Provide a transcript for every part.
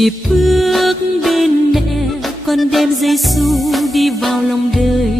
nhịp bước bên mẹ, con đem Giêsu đi vào lòng đời.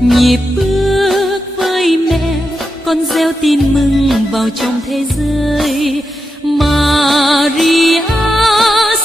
Nhịp bước với mẹ, con gieo tin mừng vào trong thế giới. Maria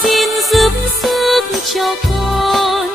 xin giúp sức cho con,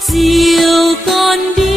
dìu con đi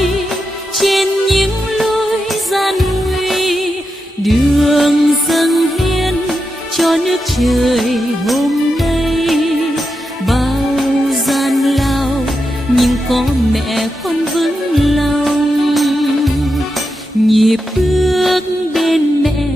trên những lối gian nguy. Đường dâng hiến cho nước trời. Bước bên mẹ,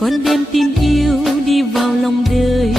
con đem tin yêu đi vào lòng đời.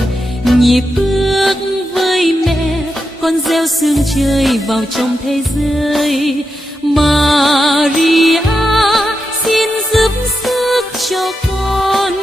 Nhịp bước với mẹ, con gieo sương trời vào trong thế giới. Maria, xin giúp sức cho con,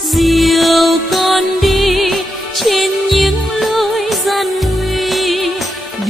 dìu con đi trên những lối gian nguy.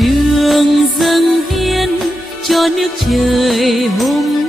Đường dâng hiến cho nước trời hôm nay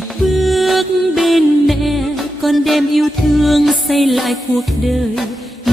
nhịp bước bên mẹ, con đem yêu thương xây lại cuộc đời.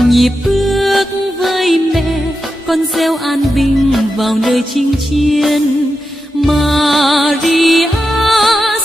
Nhịp bước với mẹ, con gieo an bình vào nơi chinh chiến. Maria,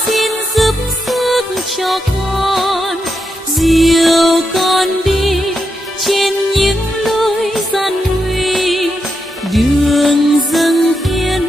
xin giúp sức cho con, dìu con đi trên những lối gian nguy. Đường dâng hiến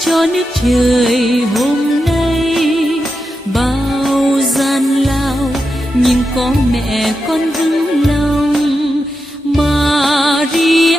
cho nước trời hôm nhưng có mẹ con vững lòng. Maria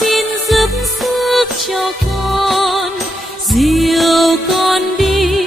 xin giúp sức cho con, dìu con đi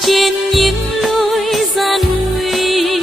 trên những lối gian nguy.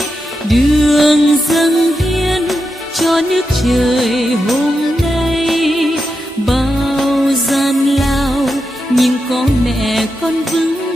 Đường dâng hiến cho nước trời hôm nay. Bao gian lao, nhưng có mẹ con vững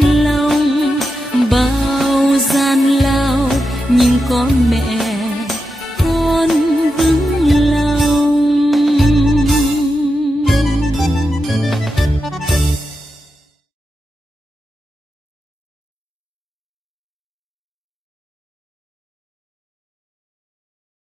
nhưng có mẹ